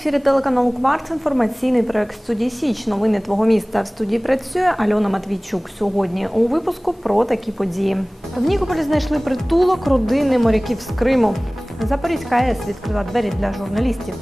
ефірі телеканалу Кварц інформаційний проект студії Січ. Новини твого міста в студії працює Альона Матвійчук. Сьогодні у випуску про такі події. В Нікополі знайшли притулок родини моряків з Криму. Запорізька АЕС відкрила двері для журналістів.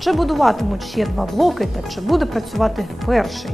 Чи будуватимуть ще два блоки та чи буде працювати перший?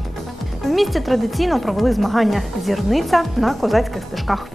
В місті традиційно провели змагання зірниця на козацьких стежках.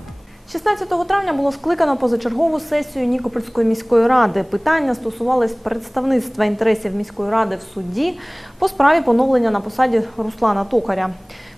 16 травня було скликано позачергову сесію Нікопольської міської ради. Питання стосувались представництва інтересів міської ради в суді по справі поновлення на посаді Руслана Токаря.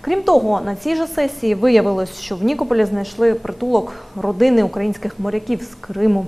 Крім того, на цій же сесії виявилось, що в Нікополі знайшли притулок родини українських моряків з Криму,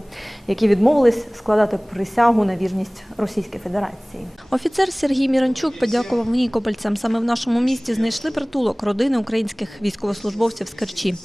які відмовились складати присягу на вірність Російській Федерації. Офіцер Сергій Міранчук подякував нікопольцям. Саме в нашому місті знайшли притулок родини українських військовослужбовців з Керчі.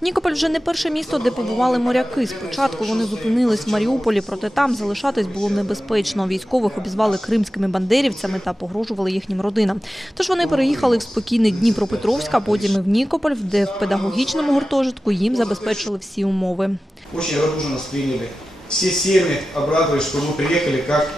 Нікополь вже не перше місто, де побували моряки. Спочатку вони зупинились в Маріуполі, проте там залишатись було небезпечно. Військових обізвали кримськими бандерівцями та погрожували їхнім родинам. Тож вони переїхали в спокійний Дніпропетровськ, а потім і в Нікополь, де в педагогічному гуртожитку їм забезпечили всі умови. Очень радужно нас приняли. Все семьи обрадовались, что мы приехали как,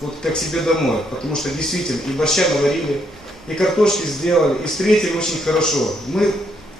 вот, как себе домой. Потому что действительно и борща наварили, и картошки сделали, и встретили очень хорошо. Мы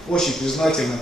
очень признательны.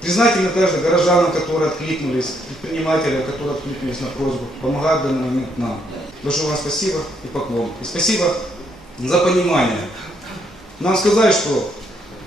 Признательны также горожанам, которые откликнулись, предпринимателям, которые откликнулись на просьбу, помогают в данный момент нам. Большое вам спасибо и поклон. И спасибо за понимание. Нам сказали, что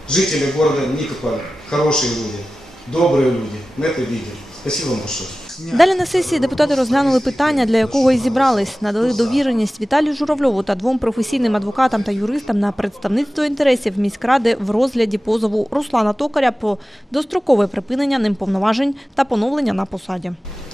жители города Никополь хорошие люди, добрые люди. Мы это видим. Спасибо вам большое. Далі на сесії депутати розглянули питання, для якого і зібрались. Надали довіреність Віталію Журавльову та двом професійним адвокатам та юристам на представництво інтересів міськради в розгляді позову Руслана Токаря про дострокове припинення ним повноважень та поновлення на посаді.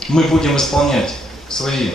мы будем исполнять свои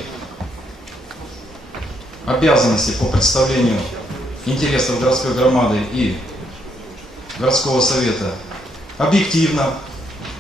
обязанности по представлению интересов городской громады и городского совета объективно,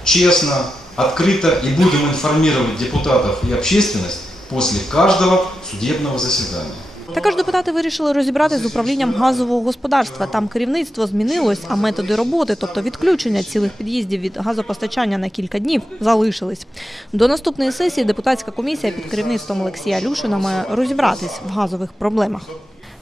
честно, открыто и будем информировать депутатов и общественность после каждого судебного заседания. Також депутати вирішили розібратися з управлінням газового господарства. Там керівництво змінилось, а методи роботи, тобто відключення цілих під'їздів від газопостачання на кілька днів, залишились. До наступної сесії депутатська комісія під керівництвом Олексія Люшина має розібратись в газових проблемах.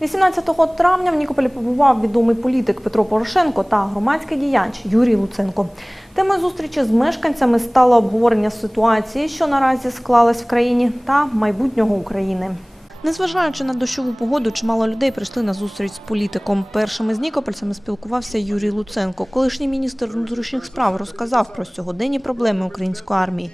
18 травня в Нікополі побував відомий політик Петро Порошенко та громадський діяч Юрій Луценко. Темою зустрічі з мешканцями стало обговорення ситуації, що наразі склалась в країні, та майбутнього України. Незважаючи на дощову погоду, чимало людей прийшли на зустріч з політиком. Першими з нікопольцями спілкувався Юрій Луценко. Колишній міністр внутрішніх справ розказав про сьогоденні проблеми української армії,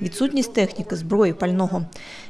відсутність техніки, зброї, пального.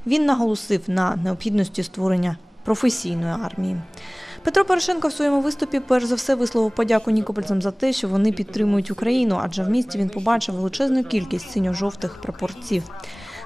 Він наголосив на необхідності створення професійної армії. Петро Порошенко в своєму виступі перш за все висловив подяку нікопольцям за те, що вони підтримують Україну, адже в місті він побачив величезну кількість синьо-жовтих прапорців.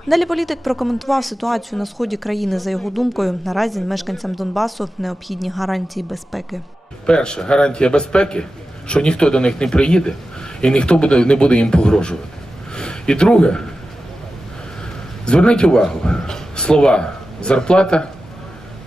Далі політик прокоментував ситуацію на сході країни. За його думкою, наразі мешканцям Донбасу необхідні гарантії безпеки. Перше, гарантія безпеки, що ніхто до них не приїде і ніхто буде, не буде їм погрожувати. І друге, зверніть увагу, слова зарплата,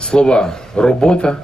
слова робота,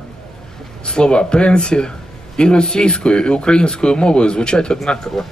слова пенсія і російською, і українською мовою звучать однаково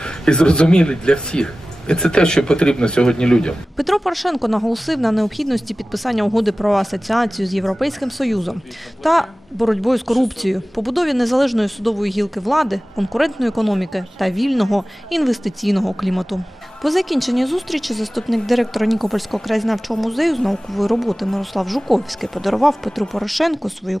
і зрозумілі для всіх. І це те, що потрібно сьогодні людям. Петро Порошенко наголосив на необхідності підписання угоди про асоціацію з Європейським Союзом та боротьбою з корупцією, побудові незалежної судової гілки влади, конкурентної економіки та вільного інвестиційного клімату. По закінченні зустрічі заступник директора Нікопольського краєзнавчого музею з наукової роботи Мирослав Жуковський подарував Петру Порошенку свою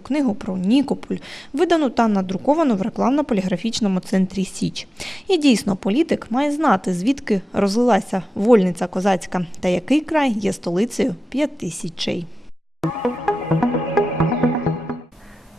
книгу про Нікополь, видану та надруковану в рекламно-поліграфічному центрі Січ. І дійсно, політик має знати, звідки розлилася вольниця козацька та який край є столицею п'яти січей.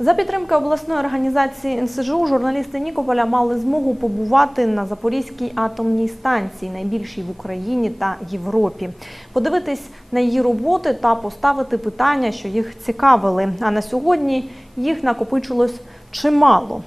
За підтримки обласної організації НСЖУ журналісти Нікополя мали змогу побувати на Запорізькій атомній станції, найбільшій в Україні та Європі, подивитись на її роботи та поставити питання, що їх цікавили. А на сьогодні їх накопичилось чимало.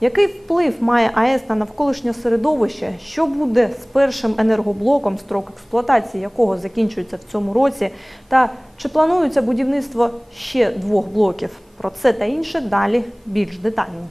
Який вплив має АЕС на навколишнє середовище? Що буде з першим енергоблоком, строк експлуатації якого закінчується в цьому році? Та чи планується будівництво ще двох блоків? Про це та інше далі більш детально.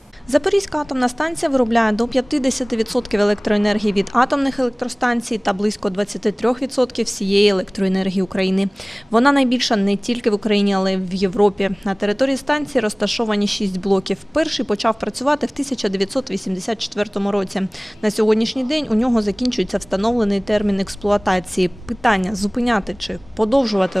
Запорізька атомна станція виробляє до 50% електроенергії від атомних електростанцій та близько 23% всієї електроенергії України. Вона найбільша не тільки в Україні, але й в Європі. На території станції розташовані шість блоків. Перший почав працювати в 1984 році. На сьогоднішній день у нього закінчується встановлений термін експлуатації. Питання зупиняти чи подовжувати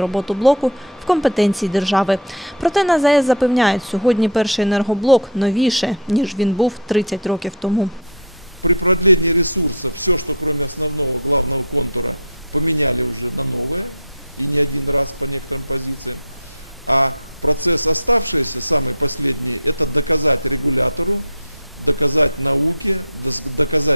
роботу блоку в компетенції держави. Проте на ЗАЕС запевняють, сьогодні перший енергоблок новіше, він був 30 років тому.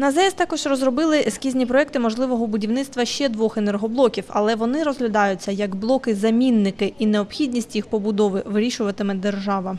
На ЗЕС також розробили ескізні проекти можливого будівництва ще двох енергоблоків, але вони розглядаються як блоки-замінники, і необхідність їх побудови вирішуватиме держава.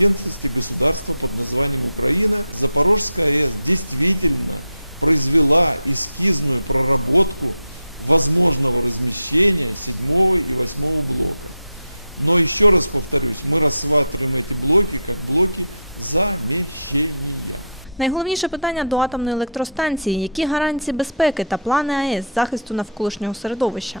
Найголовніше питання до атомної електростанції – які гарантії безпеки та плани АЕС захисту навколишнього середовища.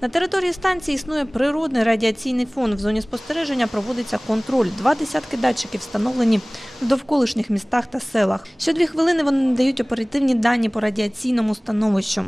На території станції існує природний радіаційний фон. В зоні спостереження проводиться контроль. Два десятки датчиків встановлені в довколишніх містах та селах. Щодві хвилини вони надають оперативні дані по радіаційному становищу.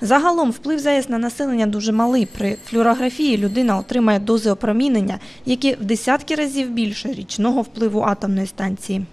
Загалом вплив ЗАЕС на населення дуже малий. При флюорографії людина отримає дози опромінення, які в десятки разів більше річного впливу атомної станції.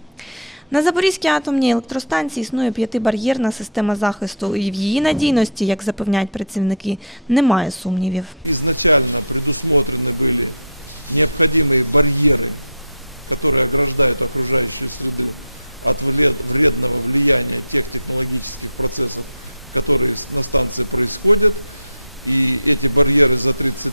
На Запорізькій атомній електростанції існує п'ятибар'єрна система захисту, і в її надійності, як запевняють працівники, немає сумнівів.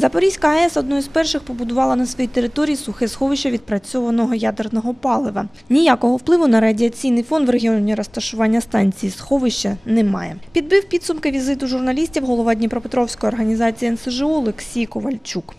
Запорізька АЕС одною з перших побудувала на своїй території сухе сховище відпрацьованого ядерного палива. Ніякого впливу на радіаційний фон в регіоні розташування станції сховища немає. Підбив підсумки візиту журналістів голова Дніпропетровської організації НСЖУ Олексій Ковальчук.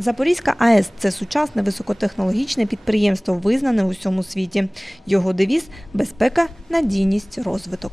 Запорізька АЕС це сучасне високотехнологічне підприємство, визнане у всьому світі. Його девіз безпека, надійність, розвиток.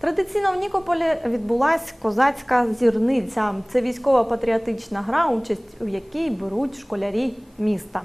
Традиційно в Нікополі відбулася козацька зірниця. Це військово-патріотична гра, участь у якій беруть школярі міста.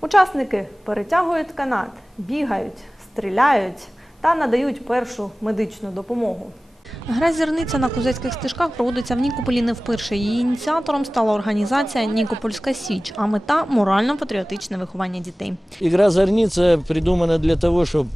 Учасники перетягують канат, бігають, стріляють та надають першу медичну допомогу. Гра зірниця на козацьких стежках проводиться в Нікополі не вперше. Її ініціатором стала організація Нікопольська Січ, а мета морально-патріотичне виховання дітей. Гра «Зірниця» придумана для того, щоб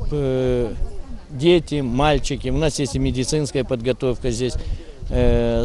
діти, мальчики, у нас є и підготовка подготовка здесь,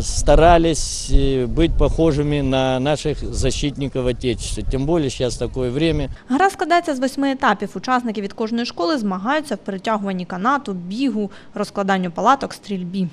старались э, быть похожими на наших защитников Отечества. Тем более сейчас такое время. Гра складається з восьми етапів. Учасники від кожної школи змагаються в перетягуванні канату, бігу, розкладанню палаток, стрільбі.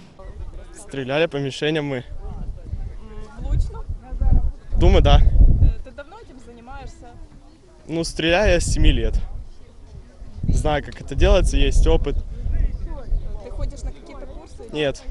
Стреляли по мишеням мы. Влучно. Думаю, да. Э, Ты давно этим занимаешься? Ну, стреляю я с 7 лет. Знаю, как это делается, есть опыт. Ты ходишь на какие-то курсы? Нет,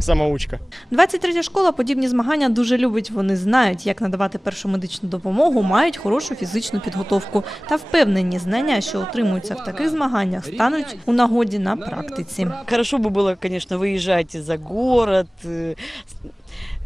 самоучка. 23 школа подібні змагання дуже любить. Вони знають, як надавати першу медичну допомогу, мають хорошу фізичну підготовку та впевнені знання, що отримуються в таких змаганнях, стануть у нагоді на практиці. Хорошо бы было, конечно, выезжать за город,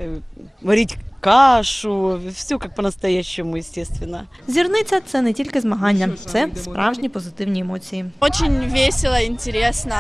э, с- э, варить кашу, все как по-настоящему, естественно. Зірниця це не тільки змагання, це справжні позитивні емоції. Очень весело, интересно.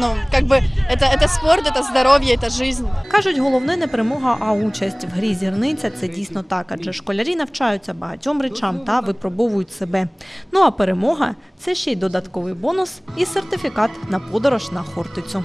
Ну, как бы это, это спорт, это здоровье, это жизнь. Кажуть, головне не перемога, а участь в грі зірниця. Це дійсно так, адже школярі навчаються багатьом речам та випробовують себе. Ну а перемога це ще й додатковий бонус і сертифікат на подорож на Хортицю.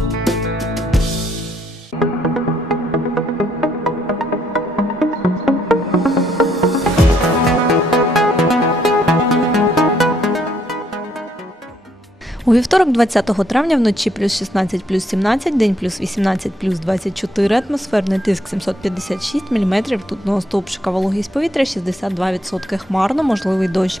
Вівторок, 20 травня, вночі плюс 16, плюс 17, день плюс 18, плюс 24, атмосферний тиск 756 мм, ртутного стовпчика, вологість повітря 62%, хмарно, можливий дощ.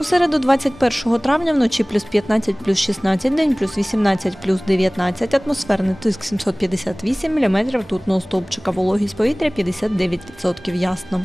У середу 21 травня вночі плюс 15, плюс 16, день плюс 18, плюс 19, атмосферний тиск 758 мм, ртутного стовпчика, вологість повітря 59%, ясно.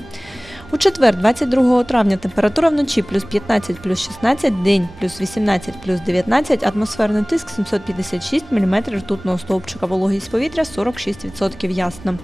У четвер, 22 травня, температура вночі плюс 15, плюс 16, день плюс 18, плюс 19, атмосферний тиск 756 мм ртутного стовпчика, вологість повітря 46% ясно.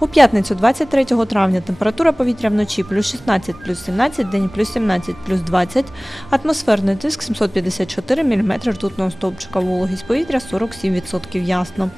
У п'ятницю, 23 травня, температура повітря вночі плюс 16, плюс 17, день плюс 17, плюс 20, атмосферний тиск 754 мм ртутного стовпчика, вологість повітря 47% ясно.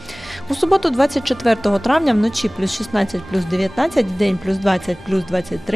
У суботу, 24 травня, вночі плюс 16, плюс 19, день плюс 20, плюс 23,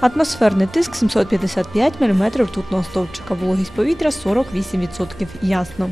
атмосферний тиск 755 мм ртутного стовпчика, вологість повітря 48% ясно.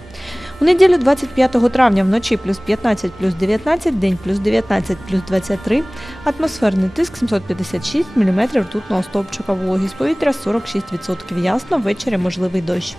У неділю 25 травня вночі плюс 15, плюс 19, день плюс 19, плюс 23, атмосферний тиск 756 мм ртутного стовпчика, вологість повітря 46% ясно, ввечері можливий дощ.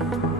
СТО